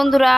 বন্ধুরা,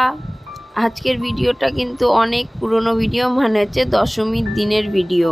আজকের ভিডিওটা কিন্তু অনেক পুরনো ভিডিও মানে হচ্ছে দশমীর দিনের ভিডিও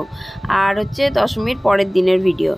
আর হচ্ছে দশমীর পরের দিনের ভিডিও।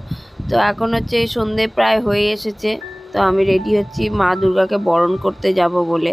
তো এখন হচ্ছে সন্ধে প্রায় হয়ে এসেছে, তো আমি রেডি হচ্ছি মা দুর্গাকে বরণ করতে যাব বলে।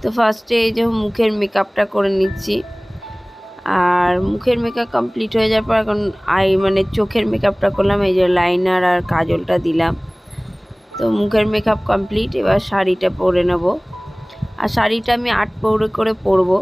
তো ফার্স্টে এই যে মুখের মেকআপটা করে নিচ্ছি। আর মুখের মেকআপ কমপ্লিট হয়ে যাওয়ার পর এখন আই মানে চোখের মেকআপটা করলাম, এই যে লাইনার আর কাজলটা দিলাম। তো মুখের মেকআপ কমপ্লিট এবার শাড়িটা পরে নেব। আর শাড়িটা আমি আট পৌরে করে পরবো।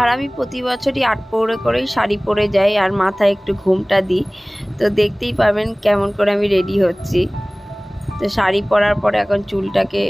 আর আমি প্রতি বছরই আট পৌরে করেই শাড়ি পরে যাই আর মাথায় একটু ঘুমটা দিই। তো দেখতেই পাবেন কেমন করে আমি রেডি হচ্ছি। তো শাড়ি পরার পরে এখন চুলটাকে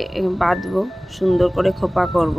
বাঁধবো, সুন্দর করে খোপা করব।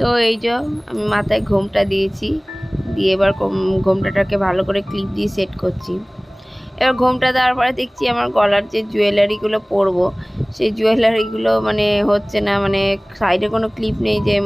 তো এই যে, আমি মাথায় ঘোমটা দিয়েছি, দিয়ে এবার ঘোমটাটাকে ভালো করে ক্লিপ দিয়ে সেট করছি। এবার ঘোমটা দেওয়ার পরে দেখছি আমার গলার যে জুয়েলারিগুলো পরবো, সেই জুয়েলারিগুলো মানে হচ্ছে না মানে সাইডে কোনো ক্লিপ নেই যে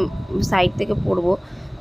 সাইড থেকে পরবো।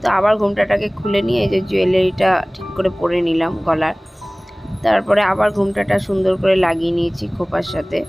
তো আবার ঘোমটাটাকে খুলে নিয়ে এই যে জুয়েলারিটা ঠিক করে পরে নিলাম গলার। তারপরে আবার ঘোমটাটা সুন্দর করে লাগিয়ে নিয়েছি খোপার সাথে।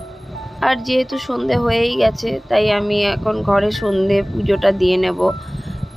আর যেহেতু সন্ধে হয়েই গেছে, তাই আমি এখন ঘরে সন্ধে পুজোটা দিয়ে নেব।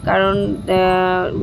কারণ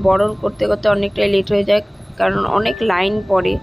বরণ করতে করতে অনেকটাই লেট হয়ে যায়, কারণ অনেক লাইন পড়ে।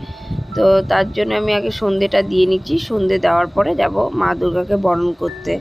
তো তার জন্য আমি আগে সন্ধেটা দিয়ে নিচ্ছি। সন্ধে দেওয়ার পরে যাব মা দুর্গাকে বরণ করতে।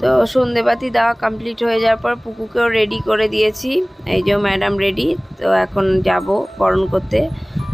তো সন্ধেবাতি দেওয়া কমপ্লিট হয়ে যাওয়ার পর পুকুকেও রেডি করে দিয়েছি। এই যে ম্যাডাম রেডি তো এখন যাব বরণ করতে।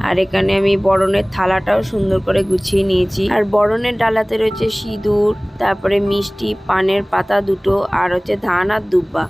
আর এখানে আমি বরণের থালাটাও সুন্দর করে গুছিয়ে নিয়েছি। আর বরণের ডালাতে রয়েছে সিঁদুর, তারপরে মিষ্টি, পানের পাতা দুটো, আর হচ্ছে ধান আর দুব্বা।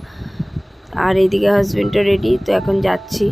আর এইদিকে হাজবেন্ডও রেডি তো এখন যাচ্ছি।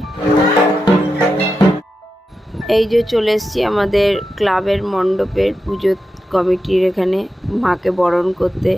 এই যে চলে এসেছি আমাদের ক্লাবের মণ্ডপের পুজো কমিটির এখানে মাকে বরণ করতে।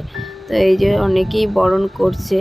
তো এই যে অনেকেই বরণ করছে।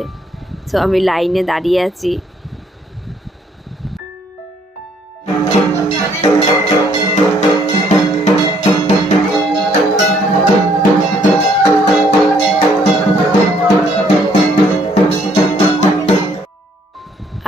তো আমি লাইনে দাঁড়িয়ে আছি।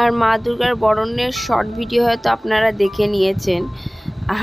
আর মা দুর্গার বরণের শর্ট ভিডিও হয়তো আপনারা দেখে নিয়েছেন।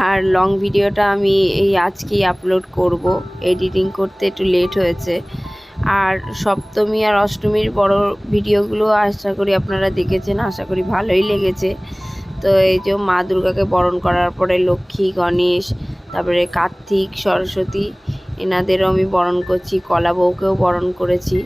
আর লং ভিডিওটা আমি এই আজকেই আপলোড করব। এডিটিং করতে একটু লেট হয়েছে। আর সপ্তমী আর অষ্টমীর বড় ভিডিওগুলো আশা করি আপনারা দেখেছেন, আশা করি ভালোই লেগেছে। তো এই যে মা দুর্গাকে বরণ করার পরে লক্ষ্মী, গণেশ, তারপরে কার্তিক, সরস্বতী, এনাদেরও আমি বরণ করছি, কলা বউকেও বরণ করেছি।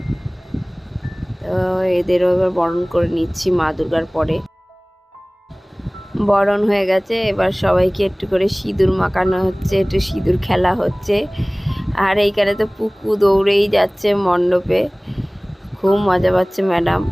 তো এদেরও এবার বরণ করে নিচ্ছি মা দুর্গার পরে। বরণ হয়ে গেছে, এবার সবাইকে একটু করে সিঁদুর মাখানো হচ্ছে, একটু সিঁদুর খেলা হচ্ছে। আর এইখানে তো পুকু দৌড়েই যাচ্ছে মণ্ডপে। খুব মজা পাচ্ছে ম্যাডাম।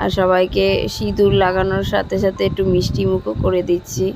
আর সবাইকে সিঁদুর লাগানোর সাথে সাথে একটু মিষ্টি মুখও করে দিচ্ছি।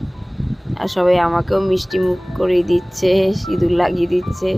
আর সবাই আমাকেও মিষ্টি মুখ করে দিচ্ছে, সিঁদুর লাগিয়ে দিচ্ছে।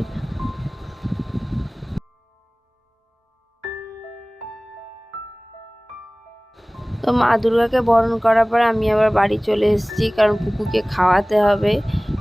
তো মা দুর্গাকে বরণ করার পরে আমি আবার বাড়ি চলে এসেছি, কারণ পুকুকে খাওয়াতে হবে।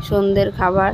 সন্ধ্যের খাবার।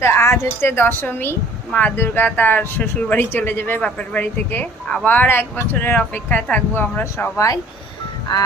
তো আজ হচ্ছে দশমী, মা দুর্গা তার শ্বশুর বাড়ি চলে যাবে বাপের বাড়ি থেকে। আবার এক বছরের অপেক্ষায় থাকব আমরা সবাই।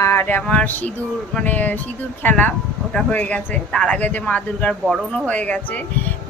আর আমার সিঁদুর মানে সিঁদুর খেলা, ওটা হয়ে গেছে। তার আগে যে মা দুর্গার বরণও হয়ে গেছে।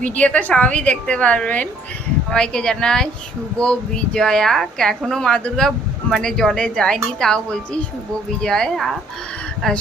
ভিডিওতে সবই দেখতে পারবেন। সবাইকে জানাই শুভ বিজয়া। এখনও মা দুর্গা মানে জলে যায়নি, তাও বলছি শুভ বিজয়া।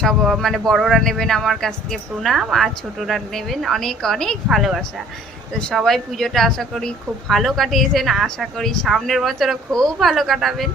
সব মানে বড়রা নেবেন আমার কাছ থেকে প্রণাম, আর ছোটরা নেবেন অনেক অনেক ভালোবাসা। তো সবাই পুজোটা আশা করি খুব ভালো কাটিয়েছেন। আশা করি সামনের বছরও খুব ভালো কাটাবেন।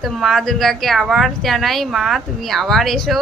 তো মা দুর্গাকে আবার জানাই, মা তুমি আবার এসো,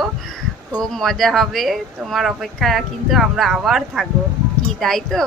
খুব মজা হবে। তোমার অপেক্ষায় কিন্তু আমরা আবার থাকব। কি, তাই তো?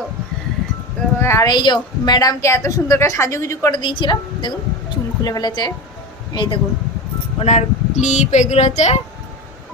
তো আর এই যে ম্যাডামকে এত সুন্দর করে সাজু সাজুগুজু করে দিয়েছিলাম, দেখুন, চুল খুলে ফেলেছে। এই দেখুন, ওনার ক্লিপ এগুলো হচ্ছে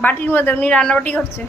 বাটির মধ্যে উনি রান্নাবাটি করছে।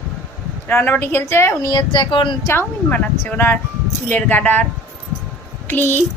রান্নাবাটি খেলছে, উনি হচ্ছে এখন চাউমিন বানাচ্ছে। ওনার চুলের গাডার, ক্লিপ,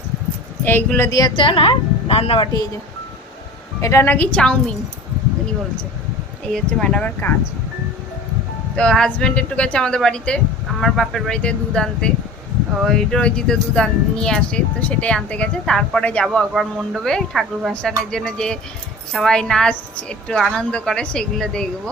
এইগুলো দিয়ে হচ্ছে না রান্নাবাটি, এই যে। এটা নাকি চাউমিন, উনি বলছে। এই হচ্ছে ম্যাডামের কাজ। তো তো হাজব্যান্ড একটু গেছে আমাদের বাড়িতে, আমার বাপের বাড়িতে দুধ আনতে। ওই রোজিত দুধ নিয়ে আসে, তো সেটাই আনতে গেছে। তারপরে যাব একবার মণ্ডপে, ঠাকুর ভাসানের জন্য যে সবাই নাচ একটু আনন্দ করে, সেগুলো দেখব।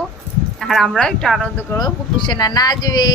আর আমরাও একটু আনন্দ করব। পুকুর সেনা নাচবে।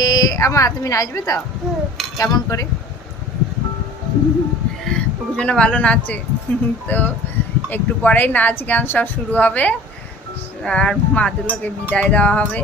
আমার তুমি নাচবে তো? কেমন করে? পুকুর সেনা ভালো নাচে। তো একটু পরেই নাচ গান সব শুরু হবে। আর মা দুর্গাকে বিদায় দেওয়া হবে।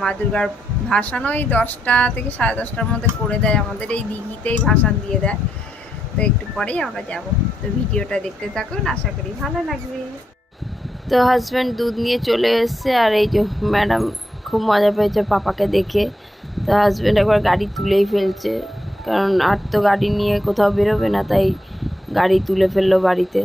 মা দুর্গার ভাসান ওই দশটা থেকে সাড়ে দশটার মধ্যে করে দেয় আমাদের, এই দিঘিতেই ভাসান দিয়ে দেয়। তো একটু পরেই আমরা যাব। তো ভিডিওটা দেখতে থাকুন, আশা করি ভালো লাগবে। তো হাজব্যান্ড দুধ নিয়ে চলে এসেছে, আর এই যে ম্যাডাম খুব মজা পেয়েছে পাপাকে দেখে। তো হাজব্যান্ড একবার গাড়ি তুলেই ফেলছে, কারণ আর তো গাড়ি নিয়ে কোথাও বেরোবে না, তাই গাড়ি তুলে ফেলল বাড়িতে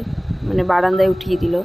মানে বারান্দায় উঠিয়ে দিল।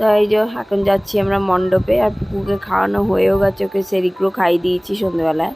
তো এই যে এখন যাচ্ছি আমরা মণ্ডপে আর পুকুকে খাওয়ানো হয়েও গেছে ওকে সেরিগুলো খাই দিয়েছি সন্ধ্যেবেলায়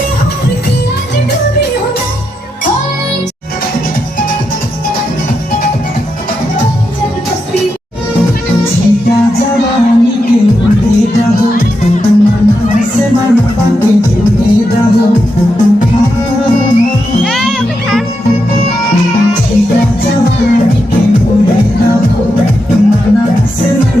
তো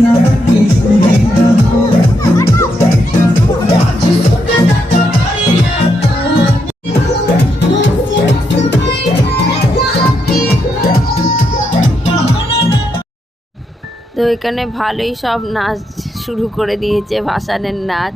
এখানে ভালোই সব নাচ শুরু করে দিয়েছে ভাসানের নাচ।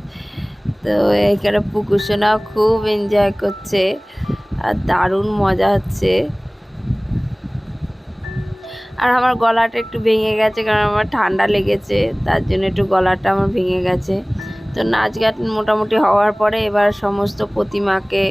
তো এখানে পুকুসোনাও খুব এনজয় করছে আর দারুণ মজা হচ্ছে। আর আমার গলাটা একটু ভেঙে গেছে কারণ আমার ঠান্ডা লেগেছে, তার জন্য একটু গলাটা আমার ভেঙে গেছে। তো নাচ গান মোটামুটি হওয়ার পরে এবার সমস্ত প্রতিমাকে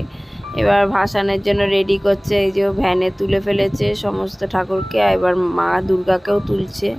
এবার ভাসানের জন্য রেডি করছে, এই যে ভ্যানে তুলে ফেলেছে, সমস্ত ঠাকুরকে এবার মা দুর্গাকেও তুলছে।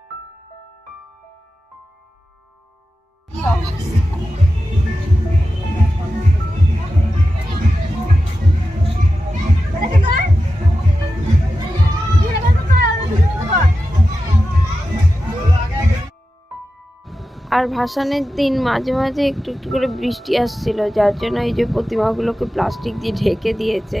আর ভাসানের দিন মাঝে মাঝে একটু একটু করে বৃষ্টি আসছিল, যার জন্য এই যে প্রতিমাগুলোকে প্লাস্টিক দিয়ে ঢেকে দিয়েছে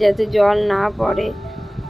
যাতে জল না পড়ে।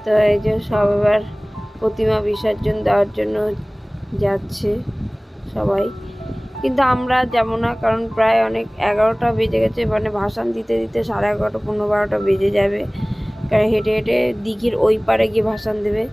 তো এই যে সব এবার প্রতিমা বিসর্জন দেওয়ার জন্য যাচ্ছে সবাই। কিন্তু আমরা যাব না, কারণ প্রায় অনেক এগারোটা বেজে গেছে মানে ভাসান দিতে দিতে সাড়ে এগারোটা, পনেরো বারোটা বেজে যাবে। কারণ হেঁটে হেঁটে দিঘির ওই পারে গিয়ে ভাসান দেবে।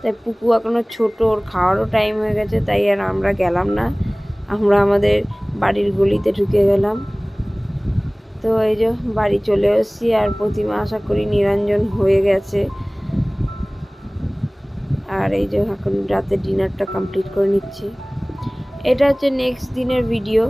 তাই পুকু এখনও ছোটো, ওর খাওয়ারও টাইম হয়ে গেছে, তাই আর আমরা গেলাম না। আমরা আমাদের বাড়ির গলিতে ঢুকে গেলাম। তো এই যে বাড়ি চলে এসেছি আর প্রতিমা আশা করি নিরঞ্জন হয়ে গেছে। আর এই যে এখন রাতে ডিনারটা কমপ্লিট করে নিচ্ছি। এটা হচ্ছে নেক্সট দিনের ভিডিও।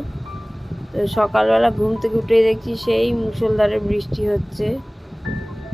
তো সকালবেলা ঘুম থেকে উঠে দেখছি সেই মুষলধারে বৃষ্টি হচ্ছে।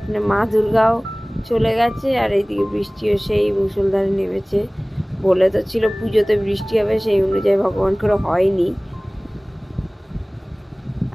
মানে মা দুর্গাও চলে গেছে আর এইদিকে বৃষ্টিও সেই মুষলধারে নেমেছে। বলে তো ছিল, পুজোতে বৃষ্টি হবে, সেই অনুযায়ী ভগবান করে হয়নি।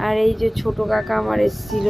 আর এই যে ছোট কাকা আমার এসেছিল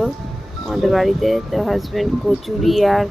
আমাদের বাড়িতে, তো হাজব্যান্ড কচুরি আর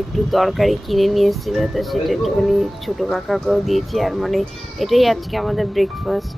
একটু তরকারি কিনে নিয়ে এসেছিল, তো সেটা একটুখানি ছোটো কাকাকেও দিয়েছি, আর মানে এটাই আজকে আমাদের ব্রেকফাস্ট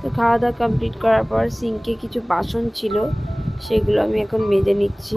তো খাওয়া দাওয়া কমপ্লিট করার পর সিঙ্কে কিছু বাসন ছিল, সেগুলো আমি এখন মেজে নিচ্ছি।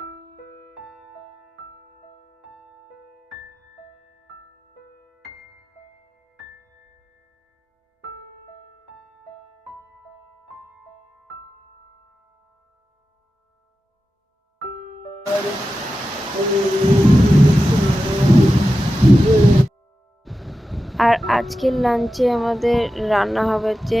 আর আজকের লাঞ্চে আমাদের রান্না হবে হচ্ছে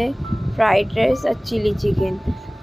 ফ্রাইড রাইস আর চিলি চিকেন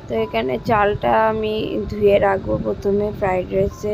তো এখানে চালটা আমি ধুয়ে রাখব প্রথমে ফ্রাইড রাইসে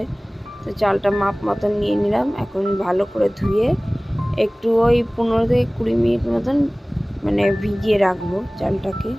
তো চালটা মাপ মতন নিয়ে নিলাম, এখন ভালো করে ধুয়ে একটু ওই পনেরো থেকে কুড়ি মিনিট মতন মানে ভিজিয়ে রাখব চালটাকে।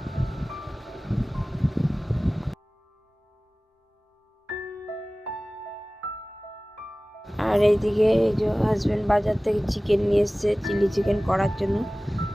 আর এইদিকে এই যে হাজব্যান্ড বাজার থেকে চিকেন নিয়ে এসছে চিলি চিকেন করার জন্য।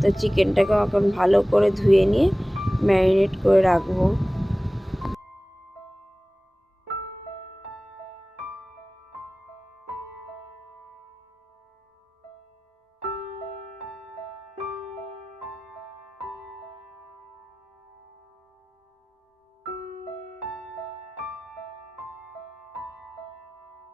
তো চিকেনটাকে এখন ভালো করে ধুয়ে নিয়ে ম্যারিনেট করে রাখব।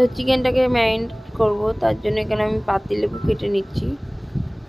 তো চিকেনটাকে ম্যারিনেট করব, তার জন্য এখানে আমি পাতিলেবু কেটে নিচ্ছি।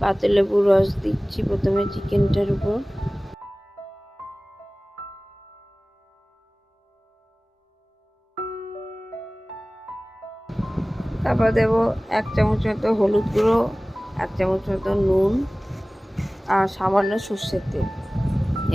পাতিলেবুর রস দিচ্ছি প্রথমে চিকেনটার উপর। তারপর দেবো এক চামচ মতো হলুদ গুঁড়ো, এক চামচ মতো নুন আর সামান্য সর্ষের তেল।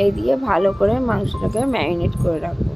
এই দিয়ে ভালো করে মাংসটাকে ম্যারিনেট করে রাখব।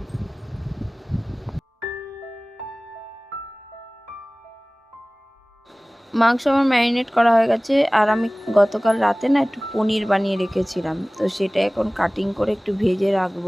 মাংস আমার ম্যারিনেট করা হয়ে গেছে আর আমি গতকাল রাতে না একটু পনির বানিয়ে রেখেছিলাম। তো সেটা এখন কাটিং করে একটু ভেজে রাখব।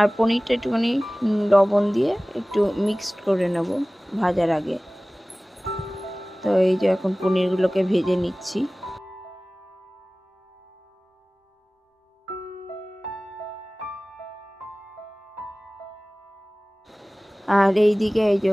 আর পনিরটা একটুখানি লবণ দিয়ে একটু মিক্সড করে নেব ভাজার আগে। তো এই যে এখন পনিরগুলোকে ভেজে নিচ্ছি। আর এইদিকে এই যে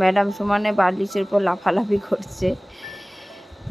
ম্যাডাম সমানে বার্লিশের উপর লাফালাফি করছে।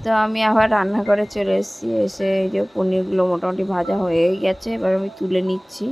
তো আমি আবার রান্নাঘরে চলে এসেছি, এসে এই যে পনিরগুলো মোটামুটি ভাজা হয়েই গেছে, এবার আমি তুলে নিচ্ছি।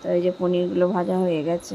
তো এই যে পনিরগুলো ভাজা হয়ে গেছে।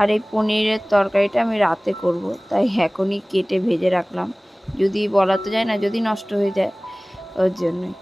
আর এই পনিরের তরকারিটা আমি রাতে করব, তাই এখনই কেটে ভেজে রাখলাম। যদি বলা তো যায় না, যদি নষ্ট হয়ে যায়, ওর জন্যই।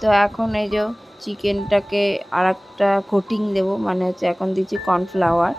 তো এখন এই যে চিকেনটাকে আর একটা কোটিং দেবো মানে হচ্ছে এখন দিচ্ছি কর্নফ্লাওয়ার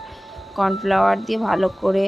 কর্নফ্লাওয়ার দিয়ে ভালো করে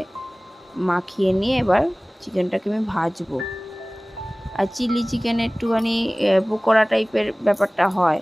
মাখিয়ে নিয়ে এবার চিকেনটাকে আমি ভাজবো। আর চিলি চিকেন একটুখানি পকোড়া টাইপের ব্যাপারটা হয়।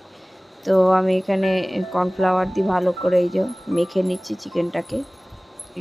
তো আমি এখানে কর্নফ্লাওয়ার দিয়ে ভালো করে এই যে মেখে নিচ্ছি চিকেনটাকে।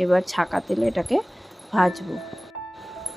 এবার ছাকা তেলে এটাকে ভাজবো।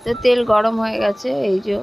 তো তেল গরম হয়ে গেছে, এই যে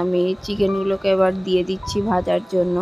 আমি চিকেনগুলোকে এবার দিয়ে দিচ্ছি ভাজার জন্য।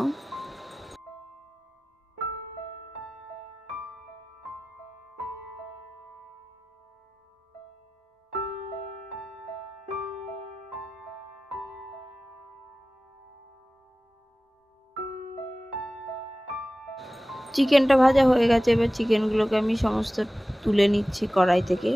চিকেনটা ভাজা হয়ে গেছে এবার চিকেনগুলোকে আমি সমস্ত তুলে নিচ্ছি কড়াই থেকে।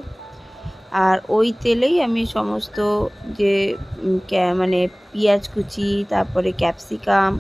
আর ওই তেলেই আমি সমস্ত যে মানে পেঁয়াজ কুচি তারপরে ক্যাপসিকাম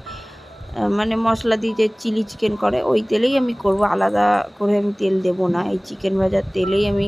মানে মশলা দিয়ে যে চিলি চিকেন করে ওই তেলেই আমি করব। আলাদা করে আমি তেল দেব না। এই চিকেন ভাজার তেলেই আমি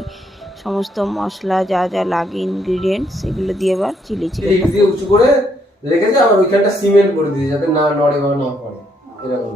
সমস্ত মশলা যা যা লাগে ইনগ্রিডিয়েন্টস এগুলো দিয়ে এবার চিলি চিকেন দিয়ে উঁচু করে রেখেছে আবার ওইখানটা সিমেন্ট করে দিয়েছে যাতে না নড়ে বা না পড়ে। এরকম।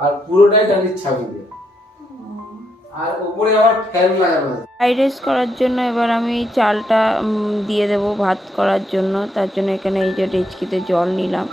আর পুরোটাই টালির ছাবি দিয়ে। আর উপরে আবার ফ্যান লাগানো আছে। ফ্রাইড রাইস করার জন্য এবার আমি চালটা দিয়ে দেব ভাত করার জন্য। তার জন্য এখানে এই যে ডেচকিতে জল নিলাম।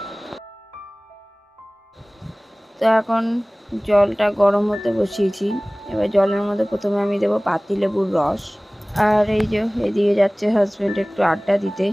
তো এখন জলটা গরম হতে বসিয়েছি। এবার জলের মধ্যে প্রথমে আমি দেবো পাতিলেবুর রস। আর এই যে এদিকে যাচ্ছে হাজব্যান্ড একটু আড্ডা দিতে।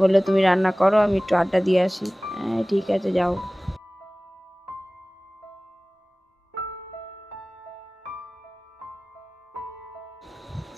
বলল, তুমি রান্না করো, আমি একটু আড্ডা দিয়ে আসি। হ্যাঁ ঠিক আছে, যাও।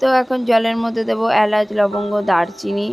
তো এখন জলের মধ্যে দেবো এলাচ, লবঙ্গ, দারচিনি,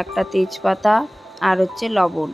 একটা তেজপাতা আর হচ্ছে লবণ।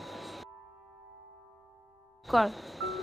কর,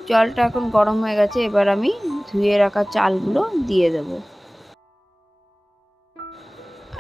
জলটা এখন গরম হয়ে গেছে, এবার আমি ধুয়ে রাখা চালগুলো দিয়ে দেব।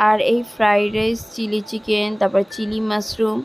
আর এই ফ্রাইড রাইস চিলি চিকেন তারপর চিলি মাশরুম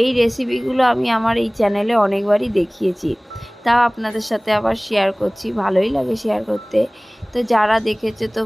এই রেসিপিগুলো আমি আমার এই চ্যানেলে অনেকবারই দেখিয়েছি। তাও আপনাদের সাথে আবার শেয়ার করছি, ভালোই লাগে শেয়ার করতে। তো যারা দেখেছে তো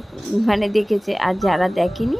মানে দেখেছে, আর যারা দেখেনি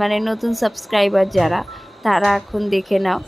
মানে নতুন সাবস্ক্রাইবার যারা, তারা এখন দেখে নাও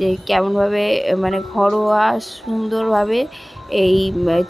যে কেমনভাবে মানে ঘরোয়া সুন্দরভাবে এই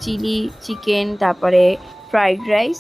চিলি চিকেন তারপরে ফ্রাইড রাইস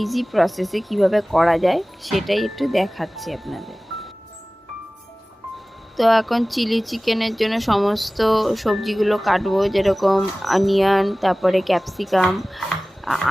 ইজি প্রসেসে কীভাবে করা যায়, সেটাই একটু দেখাচ্ছি আপনাদের। তো এখন চিলি চিকেনের জন্য সমস্ত সবজিগুলো কাটবো, যেরকম অনিয়ন তারপরে ক্যাপসিকাম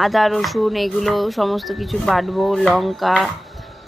আদা, রসুন, এগুলো সমস্ত কিছু বাটবো, লঙ্কা,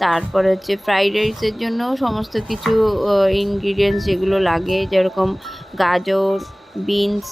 তারপরে হচ্ছে ফ্রাইড রাইসের জন্য সমস্ত কিছু ইনগ্রিডিয়েন্টস যেগুলো লাগে, যেরকম গাজর বিনস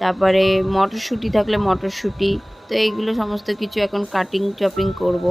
তারপরে মটরশুঁটি থাকলে মটরশুঁটি, তো এইগুলো সমস্ত কিছু এখন কাটিং চপিং করব।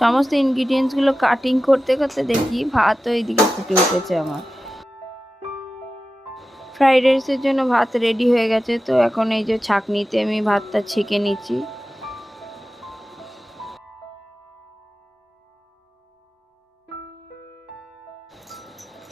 সমস্ত ইনগ্রিডিয়েন্টসগুলো কাটিং করতে করতে দেখি, ভাত ভাতও এইদিকে ফুটে উঠেছে আমার। ফ্রাইড রাইসের জন্য ভাত রেডি হয়ে গেছে, তো এখন এই যে ছাঁকনিতে আমি ভাতটা ছেঁকে নিচ্ছি।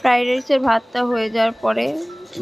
ফ্রাইড রাইসের ভাতটা হয়ে যাওয়ার পরে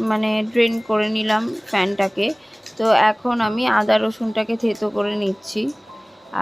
মানে ড্রেন করে নিলাম ফ্যানটাকে, তো এখন আমি আদা রসুনটাকে থেতো করে নিচ্ছি।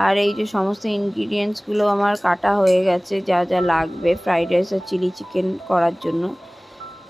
আর এই যে সমস্ত ইনগ্রিডিয়েন্টসগুলো আমার কাটা হয়ে গেছে, যা যা লাগবে ফ্রাইড রাইস আর চিলি চিকেন করার জন্য।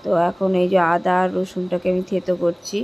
তো এখন এই যে আদা আর রসুনটাকে আমি থেতো করছি।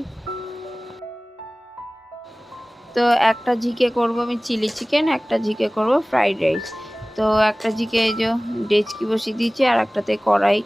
তো একটা ঝিকে করব আমি চিলি চিকেন, একটা ঝিকে করব ফ্রাইড রাইস। তো একটা ঝিকে এই যে ডেচকি বসিয়ে দিয়েছি আর একটাতে কড়াই।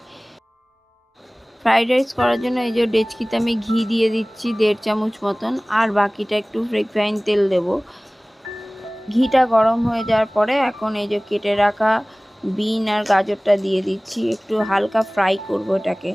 ফ্রাইড রাইস করার জন্য এই যে ডেচকিতে আমি ঘি দিয়ে দিচ্ছি দেড় চামচ মতন, আর বাকিটা একটু রিফাইন তেল দেব। ঘিটা গরম হয়ে যাওয়ার পরে এখন এই যে কেটে রাখা বিন আর গাজরটা দিয়ে দিচ্ছি, একটু হালকা ফ্রাই করব এটাকে।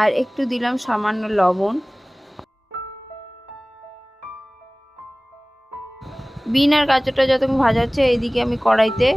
আর একটু দিলাম সামান্য লবণ। বিন আর গাজরটা যতক্ষণ ভাজা হচ্ছে এইদিকে আমি কড়াইতে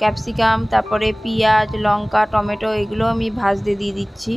ক্যাপসিকাম, তারপরে পেঁয়াজ, লঙ্কা, টমেটো, এগুলো আমি ভাজতে দিয়ে দিচ্ছি।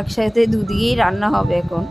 একসাথে দুদিকেই রান্না হবে এখন।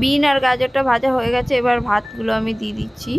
বিন আর গাজরটা ভাজা হয়ে গেছে, এবার ভাতগুলো আমি দিয়ে দিচ্ছি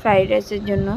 ফ্রাইড রাইসের জন্য।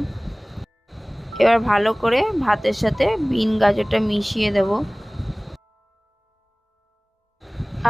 এবার ভালো করে ভাতের সাথে বিন গাজরটা মিশিয়ে দেব।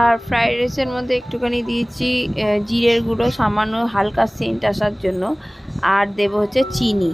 আর ফ্রাইড রাইসের মধ্যে একটুখানি দিয়েছি জিরের গুঁড়ো, সামান্য হালকা সেন্ট আসার জন্য, আর দেব হচ্ছে চিনি।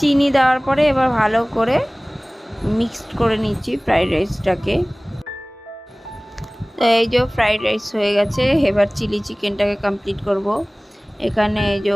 চিনি দেওয়ার পরে এবার ভালো করে মিক্সড করে নিচ্ছি ফ্রাইড রাইসটাকে। এই যে ফ্রাইড রাইস হয়ে গেছে, এবার চিলি চিকেনটাকে কমপ্লিট করব। এখানে যে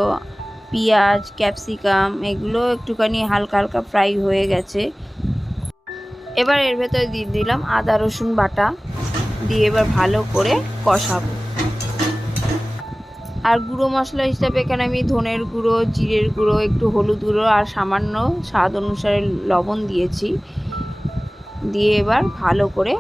পেঁয়াজ, ক্যাপসিকাম এগুলো একটুখানি হালকা হালকা ফ্রাই হয়ে গেছে। এবার এর ভেতরে দিয়ে দিলাম আদা, রসুন বাটা। দিয়ে এবার ভালো করে কষাবো। আর গুঁড়ো মশলা হিসাবে এখানে আমি ধনের গুঁড়ো, জিরের গুঁড়ো, একটু হলুদ গুঁড়ো আর সামান্য স্বাদ অনুসারে লবণ দিয়েছি। দিয়ে এবার ভালো করে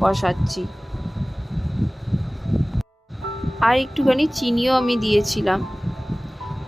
কষাচ্ছি। আর একটুখানি চিনিও আমি দিয়েছিলাম।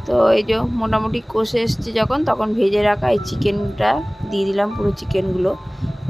তো এই যে মোটামুটি কষে এসছে যখন, তখন ভেজে রাখা এই চিকেনটা দিয়ে দিলাম পুরো চিকেনগুলো।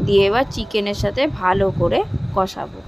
দিয়ে এবার চিকেনের সাথে ভালো করে কষাবো।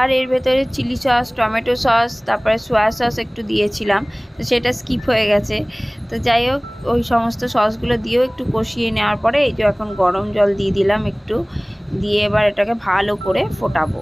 আর এর ভেতরে চিলি সস, টমেটো সস, তারপরে সোয়া সস একটু দিয়েছিলাম। তো সেটা স্কিপ হয়ে গেছে। তো যাই হোক, ওই সমস্ত সসগুলো দিয়েও একটু কষিয়ে নেওয়ার পরে এই যে এখন গরম জল দিয়ে দিলাম একটু। দিয়ে এবার এটাকে ভালো করে ফোটাবো।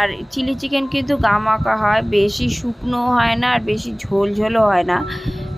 আর চিলি চিকেন কিন্তু গামাকা হয়, বেশি শুকনো হয় না আর বেশি ঝোল ঝোলও হয় না।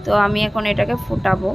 তো আমি এখন এটাকে ফোটাবো।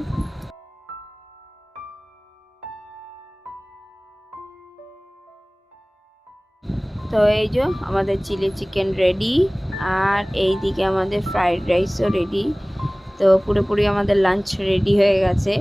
তো এই যে আমাদের চিলি চিকেন রেডি, আর এই দিকে আমাদের ফ্রাইড রাইসও রেডি। তো পুরোপুরি আমাদের লাঞ্চ রেডি হয়ে গেছে।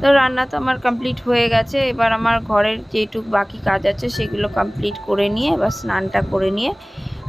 তো রান্না তো আমার কমপ্লিট হয়ে গেছে। এবার আমার ঘরের যেটুক বাকি কাজ আছে, সেগুলো কমপ্লিট করে নিয়ে, এবার স্নানটা করে নিয়ে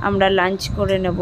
আমরা লাঞ্চ করে নেব।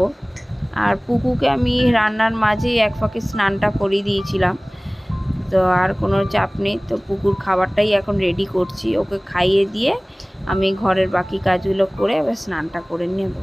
আর পুকুকে আমি রান্নার মাঝেই এক ফাঁকে স্নানটা করিয়ে দিয়েছিলাম। তো আর কোনো চাপ নেই, তো পুকুর খাবারটাই এখন রেডি করছি। ওকে খাইয়ে দিয়ে আমি ঘরের বাকি কাজগুলো করে এবার স্নানটা করে নেব।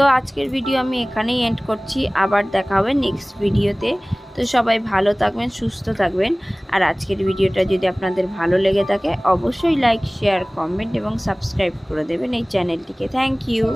তো আজকের ভিডিও আমি এখানেই এন্ড করছি। আবার দেখা হবে নেক্সট ভিডিওতে তো। সবাই ভালো থাকবেন, সুস্থ থাকবেন। আর আজকের ভিডিওটা যদি আপনাদের ভালো লেগে থাকে, অবশ্যই লাইক শেয়ার কমেন্ট এবং সাবস্ক্রাইব করে দেবেন এই চ্যানেলটিকে থ্যাংক ইউ